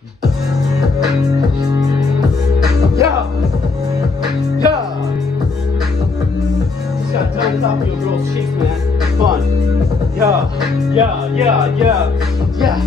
Yeah. Yeah. Just gotta this off for your cheeks, man. Fun. Yeah. Yeah. Yeah. Yeah. Yeah.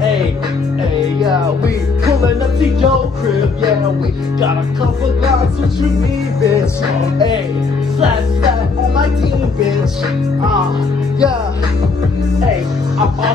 Hey. Hey. Yeah. We pulling up to your crib. Yeah. We got a couple blocks. What you mean, bitch? Hey. Slap, slap on my team, bitch. Uh.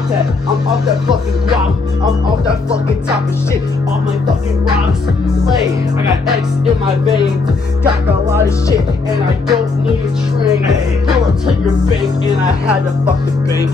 Yeah. I'm off that, I'm off that fucking guap. I'm off that fucking top of shit, on my fucking rocks. Hey, I got X in my veins, got a lot of shit, and I don't need a train. Pull up to your bank, and I had a fucking bank.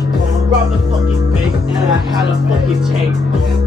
Rob the fucking bank, and I had a fucking tank.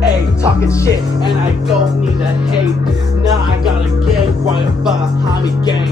Hey, talking shit, and I don't need a hate. Now I got a gang right behind me, gang,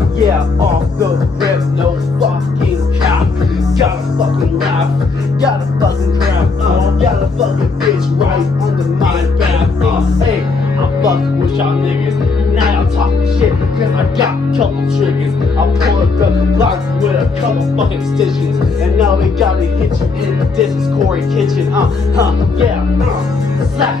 got a fucking crap. Uh, got a fucking bitch right under my back. Uh, hey, I'm fucking with y'all niggas. Now y'all talking shit, cause I got a couple triggers. I pulled the block with a couple fucking stitches. And now they got me hit you in the distance, Corey Kitchen. Uh, huh, yeah, uh, slap,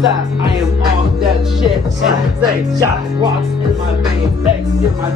slap. I am off that shit. And they shot rocks in my veins, X in my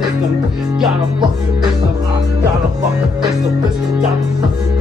system. Got a fucking wisdom, I got a fucking pistol, pistol, got a fucking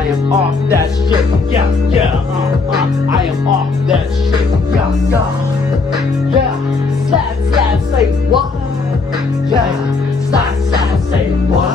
I am off that shit. Yeah, yeah, uh, uh, I am off that shit. Yeah, yeah, yeah. Slap, slap, say what? Yeah, slap, slap, say what?